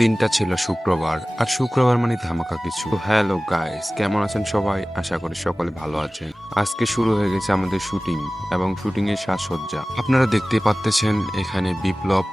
দিনটা ছিল শুক্রবার আর শুক্রবার মানে ধামাকা কিছু। হ্যালো গাইস কেমন আছেন সবাই? আশা করি সকলে ভালো আছেন। আজকে শুরু হয়ে গেছে আমাদের শুটিং এবং শুটিং এর সাজসজ্জা। আপনারা দেখতে পাচ্তেছেন এখানে বিপ্লব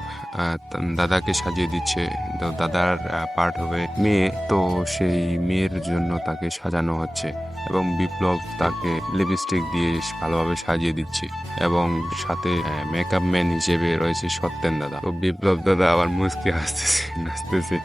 দাদাকে সাজিয়ে দিচ্ছে। তো দাদার পার্ট হবে মেয়ে। তো সেই মেয়ের জন্য তাকে সাজানো হচ্ছে এবং বিপ্লব তাকে লিপস্টিক দিয়ে ভালোভাবে সাজিয়ে দিচ্ছে এবং সাথে মেকআপ ম্যান হিসেবে রয়েছে সত্যেন দাদা। তো বিপ্লব দাদা আবার মুসকে হাসতেছে। নাচতেছে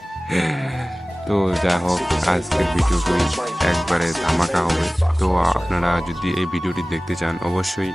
তো যা হোক আজকের ভিডিওটি একবারে ধামাকা হবে। তো আপনারা যদি এই ভিডিওটি দেখতে চান অবশ্যই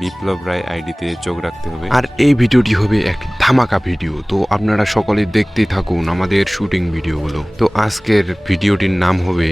বিপ্লব রায় আইডিতে চোখ রাখতে হবে। আর এই ভিডিওটি হবে এক ধামাকা ভিডিও। তো আপনারা সকলে দেখতেই থাকুন আমাদের শুটিং ভিডিওগুলো। তো আজকের ভিডিওটির নাম হবে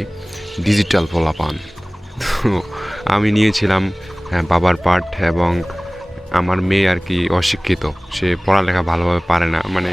ডিজিটাল ফলাপান তো আমি নিয়েছিলাম হ্যাঁ, বাবার পার্ট এবং আমার মেয়ে আর কি অশিক্ষিত। সে পড়ালেখা ভালোভাবে পারে না মানে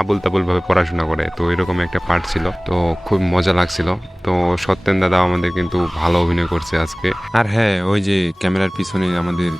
আবুল তাবুলভাবে পড়াশোনা করে। তো এরকম একটা পার্ট ছিল। তো খুব মজা লাগছিল। তো সত্যেন দাদা আমাদের কিন্তু ভালো অভিনয় করছে আজকে। আর হ্যাঁ ওই যে ক্যামেরার পিছনে আমাদের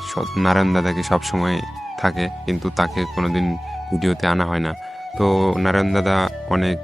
নারায়ণ দাদাকে সব সময় থাকে, কিন্তু তাকে কোনোদিন ভিডিওতে আনা হয় না। তো নারায়ণ দাদা অনেক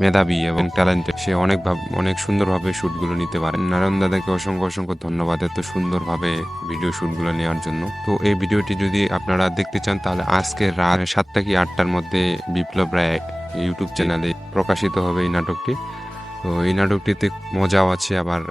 মেধাবী এবং ট্যালেন্টেড সে অনেক ভাব- অনেক সুন্দরভাবে শ্যুটগুলো নিতে পারে। নারায়ণ দাদাকে অসংখ্য অসংখ্য ধন্যবাদ এত সুন্দরভাবে ভিডিও শ্যুটগুলো নেওয়ার জন্য। তো এই ভিডিওটি যদি আপনারা দেখতে চান তাহলে আজকে রাত সাতটা কি আটটার মধ্যে বিপ্লব রায় ইউটিউব চ্যানেলে প্রকাশিত হবে এই নাটকটি। তো এই নাটকটিতে মজাও আছে আবার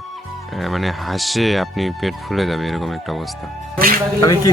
মানে হাসে আপনি পেট ফুলে যাবে এরকম একটা অবস্থা। আমি কি?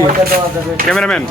ক্যামেরাম্যান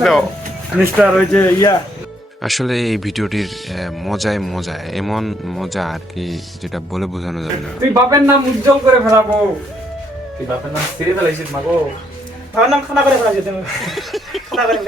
তো মিস্টার ওই যে ইয়া আসলে এই ভিডিওটির মজায় মজায় এমন মজা আর কি যেটা বলে বোঝানো যাবে না। তুই বাপের নাম উজ্জ্বল করে ফেলাবো। তুই বাপের নাম সিরিয়ে ফেলাইছিস মাগো আমার নাম খানা করে ফেলা যেতে হবে। খানা করে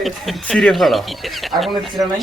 ফেলা আগুনের চিরা নাই?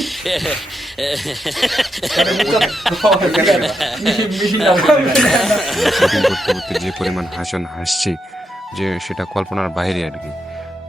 করতে করতে যে পরিমাণ হাসন হাসছি যে সেটা কল্পনার বাইরে আর কি।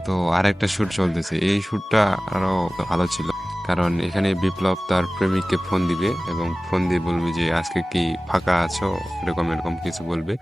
তো আর একটা শ্যুট চলতেছে। এই শ্যুটটা আরও ভালো ছিল। কারণ এখানে বিপ্লব তার প্রেমিককে ফোন দিবে এবং ফোন দিয়ে বলবে যে, আজকে কি ফাঁকা আছো? এরকম এরকম কিছু বলবে।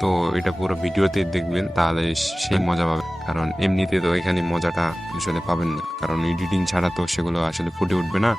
তো এটা পুরো ভিডিওতে দেখবেন, তাহলে সেই মজা পাবে। কারণ এমনিতে তো এখানে মজাটা আসলে পাবেন না। কারণ এডিটিং ছাড়া তো সেগুলো আসলে ফুটে উঠবে না।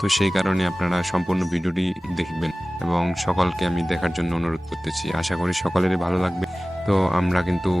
তো সেই কারণে আপনারা সম্পূর্ণ ভিডিওটি দেখবেন এবং সকলকে আমি দেখার জন্য অনুরোধ করতেছি। আশা করি সকলেরই ভালো লাগবে। তো আমরা কিন্তু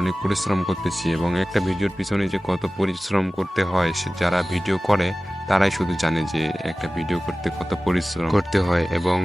অনেক পরিশ্রম করতেছি এবং একটা ভিডিওর পিছনে যে কত পরিশ্রম করতে হয় যারা ভিডিও করে তারাই শুধু জানে যে একটা ভিডিও করতে কত পরিশ্রম করতে হয় এবং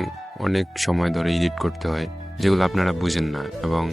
অনেক সময় ধরে এডিট করতে হয় যেগুলো আপনারা বুঝেন না এবং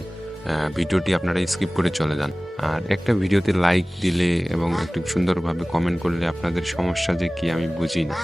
ভিডিওটি আপনারা স্কিপ করে চলে যান। আর একটা ভিডিওতে লাইক দিলে এবং একটু সুন্দরভাবে কমেন্ট করলে আপনাদের সমস্যা যে কি আমি বুঝি না।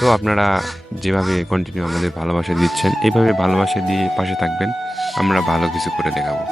তো আপনারা যেভাবে কন্টিনিউ আমাদের ভালোবাসা দিচ্ছেন এইভাবে ভালোবাসা দিয়ে পাশে থাকবেন আমরা ভালো কিছু করে দেখাবো।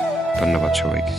ধন্যবাদ সবাইকে।